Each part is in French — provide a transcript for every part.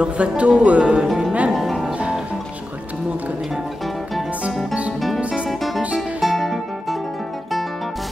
Alors Watteau euh, lui-même, je crois que tout le monde connaît, connaît son, son nom, c'est plus.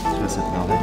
Tu vois cette merveille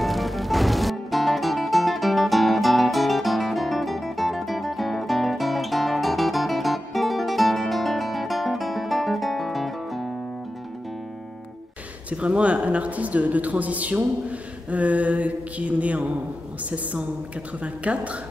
C'est vraiment un, un artiste de, de transition euh, qui est né en, en 1684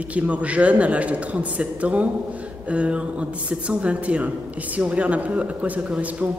et qui est mort jeune à l'âge de 37 ans euh, en 1721. Et si on regarde un peu à quoi ça correspond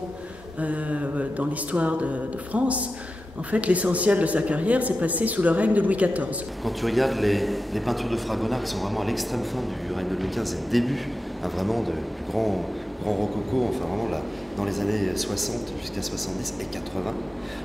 euh, dans l'histoire de, France, en fait, l'essentiel de sa carrière s'est passé sous le règne de Louis XIV. Quand tu regardes les, peintures de Fragonard qui sont vraiment à l'extrême fin du règne de Louis XV, c'est le début hein, vraiment du grand, grand rococo, enfin vraiment là, dans les années 60 jusqu'à 70 et 80.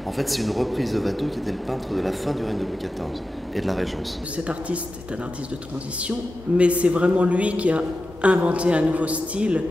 En fait, c'est une reprise de Watteau qui était le peintre de la fin du règne de Louis XIV et de la Régence. Cet artiste est un artiste de transition, mais c'est vraiment lui qui a inventé un nouveau style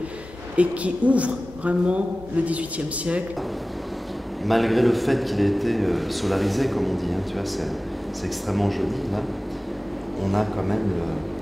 et qui ouvre vraiment le XVIIIe siècle. Malgré le fait qu'il ait été euh, solarisé, comme on dit, hein, tu vois, c'est, extrêmement joli là, on a quand même le-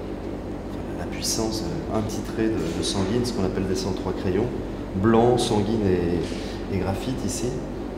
puissance euh, intitrée de, de sanguine, ce qu'on appelle des 103 crayons, blanc, sanguine et, graphite ici.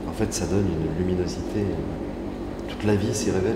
En fait, ça donne une luminosité, euh, toute la vie s'y révèle.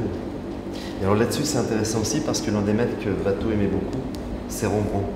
Et alors là-dessus, c'est intéressant aussi parce que l'un des maîtres que Watteau aimait beaucoup, c'est Rembrandt.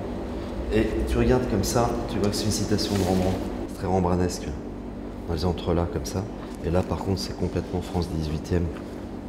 Et tu regardes comme ça, tu vois que c'est une citation de Rembrandt. Très rembrandesque, dans les entrelacs comme ça. Et là, par contre, c'est complètement France 18e.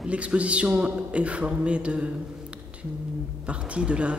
L'exposition est formée d'une partie de la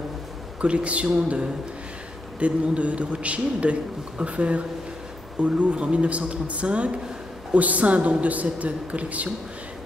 collection de- d'Edmond de, de Rothschild, offert au Louvre en 1935. Au sein donc de cette collection,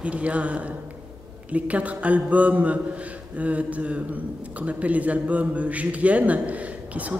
il y a les quatre albums euh, qu'on appelle les albums Julienne, qui sont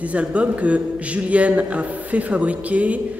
des albums que Julienne a fait fabriquer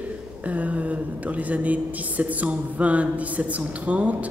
euh, dans les années 1720-1730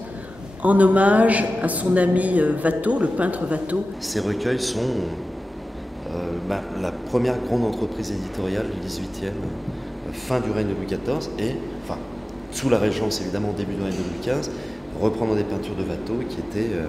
en hommage à son ami euh, Watteau, le peintre Watteau. Ces recueils sont euh, bah, la première grande entreprise éditoriale du 18e, euh, fin du règne de Louis XIV, et, enfin, sous la Régence évidemment, début du règne de Louis XV, reprenant des peintures de Watteau qui étaient euh,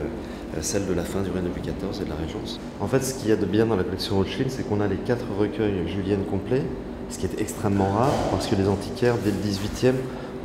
celles de la fin du règne de Louis XIV et de la Régence. En fait, ce qu'il y a de bien dans la collection Rothschild, c'est qu'on a les quatre recueils juliennes complets, ce qui est extrêmement rare, parce que les antiquaires, dès le 18e,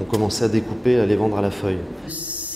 ont commencé à découper et à les vendre à la feuille.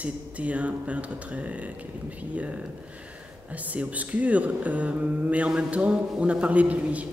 C'était un peintre très, qui avait une vie euh, assez obscure, euh, mais en même temps, on a parlé de lui.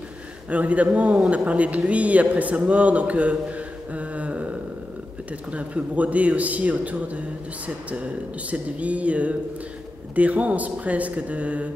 Alors évidemment, on a parlé de lui après sa mort, donc euh, peut-être qu'on a un peu brodé aussi autour de, cette, de cette vie d'errance presque. De,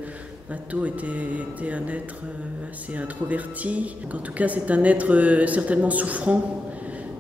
Watteau était, était un être assez introverti. En tout cas, c'est un être certainement souffrant.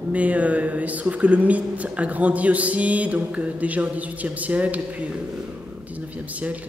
Mais euh, il se trouve que le mythe a grandi aussi, donc euh, déjà au XVIIIe siècle, et puis euh, au XIXe siècle,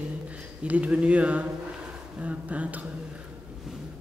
il est devenu un, peintre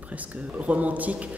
presque romantique.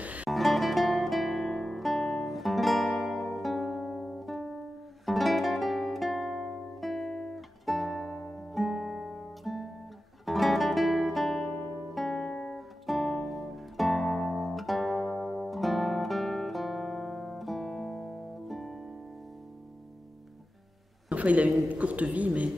Il a une courte vie, mais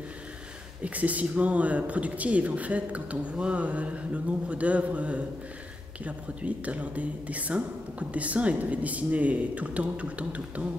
excessivement euh, productive en fait, quand on voit euh, le nombre d'œuvres euh, qu'il a produites. Alors des dessins, beaucoup de dessins, il devait dessiner tout le temps, tout le temps, tout le temps,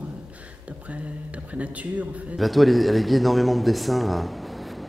d'après, nature en fait. Watteau a légué énormément de dessins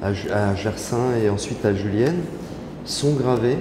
à, à, Gersain et ensuite à Julienne, sont gravés,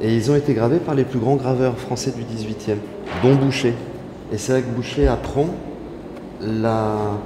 et ils ont été gravés par les plus grands graveurs français du XVIIIe, dont Boucher. Et c'est là que Boucher apprend la,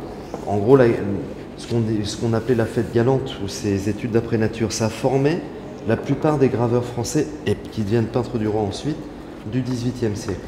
en gros la- ce qu'on appelait la fête galante, ou ces études d'après nature. Ça a formé la plupart des graveurs français, et qui deviennent peintres du roi ensuite, du XVIIIe siècle.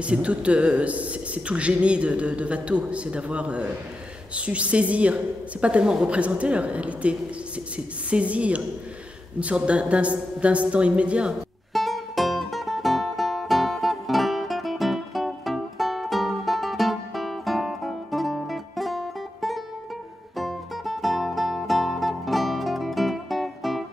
C'est tout, euh, c'est tout le génie de, de, de Watteau, c'est d'avoir euh, su saisir. C'est pas tellement représenter la réalité, c'est saisir une sorte d'in- d'ins- d'instant immédiat.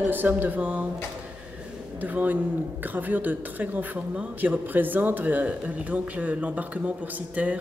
Nous sommes devant, devant une gravure de très grand format qui représente euh, donc l'embarquement pour Citer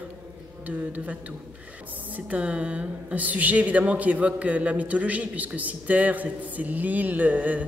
de, de Watteau. C'est un, sujet évidemment qui évoque la mythologie, puisque Citer, c'est l'île euh,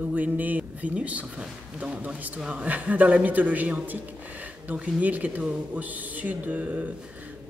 où est née Vénus, enfin dans, l'histoire, dans la mythologie antique. Donc une île qui est au, sud, euh,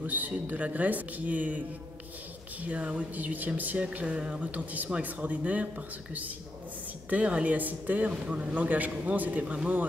au sud de la Grèce, qui, est, qui, a au XVIIIe siècle un retentissement extraordinaire parce que À Citer, dans le langage courant, c'était vraiment euh,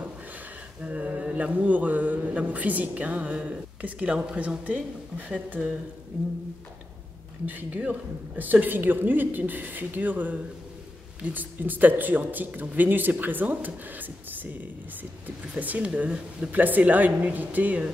euh, l'amour, l'amour physique. Hein, Qu'est-ce qu'il a représenté? En fait, une, une, figure, la seule figure nue est une figure d'une statue antique. Donc Vénus est présente. C'était plus facile de, placer là une nudité euh,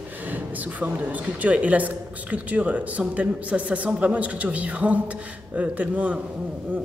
sous forme de sculpture. Et la sculpture, semble ça, semble vraiment une sculpture vivante, euh, tellement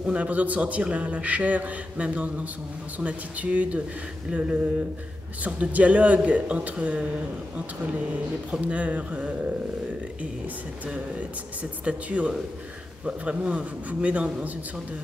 on, a l'impression de sentir la, chair, même dans, son, attitude, le, sorte de dialogue entre, entre les, promeneurs euh, et cette, cette statue. vraiment, vous met dans une sorte de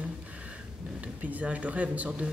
de, paysage de rêve, une sorte de,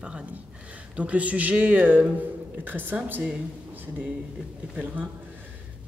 paradis. Donc le sujet euh, est très simple, c'est des, pèlerins.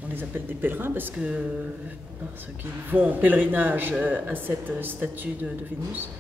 On les appelle des pèlerins parce que parce qu'ils vont en pèlerinage euh, à cette statue de, Vénus.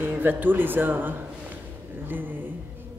Et Watteau les a,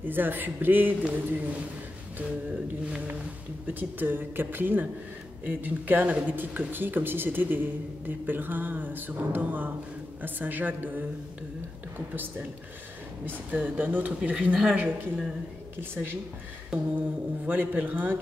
les, a affublés d'une petite capeline et d'une canne avec des petites coquilles, comme si c'était des, pèlerins euh, se rendant à, Saint-Jacques de, Compostelle. Mais c'est d'un autre pèlerinage qu'il s'agit. On, voit les pèlerins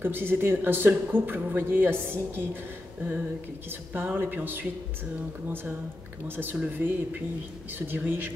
comme si c'était un seul couple, vous voyez, assis, qui, euh, qui, se parlent, et puis ensuite euh, on commence à, commence à se lever, et puis ils se dirigent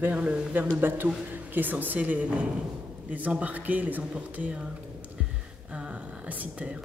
vers le, vers le bateau qui est censé les, les, embarquer, les emporter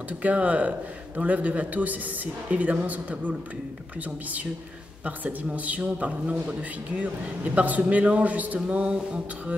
En tout cas, euh, dans l'œuvre de Watteau, c'est évidemment son tableau le plus, ambitieux par sa dimension, par le nombre de figures et par ce mélange justement entre,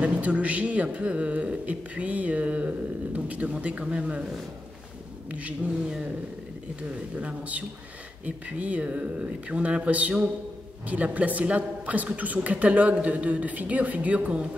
la, mythologie un peu euh, et puis euh, donc qui demandait quand même du génie et de, l'invention. Et puis, et puis on a l'impression qu'il a placé là presque tout son catalogue de, figures, figures qu'on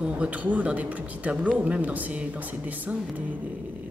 retrouve dans des plus petits tableaux, ou même dans ses, dans ses dessins, des,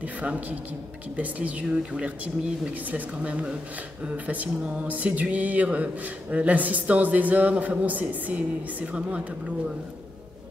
des femmes qui, qui, baissent les yeux, qui ont l'air timides, mais qui se laissent quand même euh, euh, facilement séduire, euh, l'insistance des hommes. Enfin bon, c'est vraiment un tableau,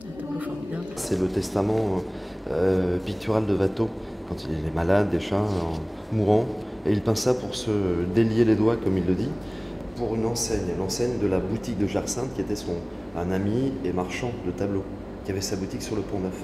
un tableau formidable. C'est le testament pictural de Watteau, quand il est malade, chats, mourant, et il peint ça pour se délier les doigts, comme il le dit, pour une enseigne, l'enseigne de la boutique de Jarsinthe, qui était son, un ami et marchand de tableaux, qui avait sa boutique sur le Pont Neuf.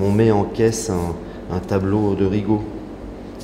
On met en caisse un, tableau de Rigaud.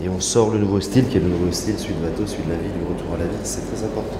Et on sort le nouveau style, qui est le nouveau style, celui de Watteau, celui de la vie, du retour à la vie. C'est très important.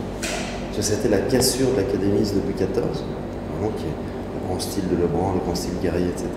C'était la cassure de l'académisme de Louis XIV, vraiment, qui est le grand style de Lebrun, le grand style guerrier, etc.,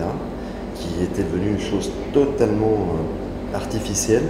qui était devenu une chose totalement euh, artificielle.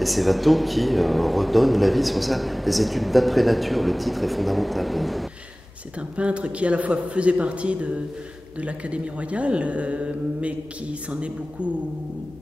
Et c'est Watteau qui euh, redonne la vie sur ça. Les études d'après-nature, le titre est fondamental. C'est un peintre qui à la fois faisait partie de, de l'Académie royale, euh, mais qui s'en est beaucoup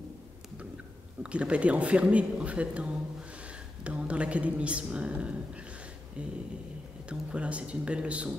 qui n'a pas été enfermé en fait dans, dans, l'académisme. Euh, et donc voilà, c'est une belle leçon.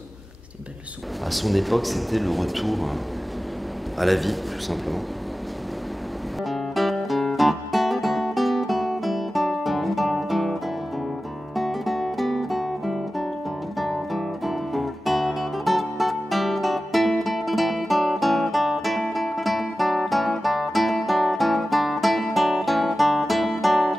C'est une belle leçon. À son époque, c'était le retour à la vie, tout simplement.